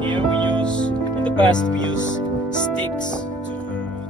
Here we use in the past we use sticks to,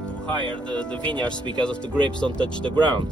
to hire the, the vineyards because of the grapes don't touch the ground.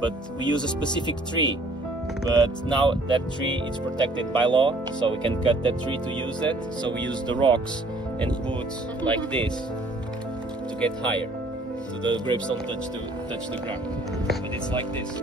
But we use a specific tree. But now that tree is protected by law, so we can cut that tree to use it. So we use the rocks and put like this to get higher. So the grapes don't touch the touch the ground. But it's like this.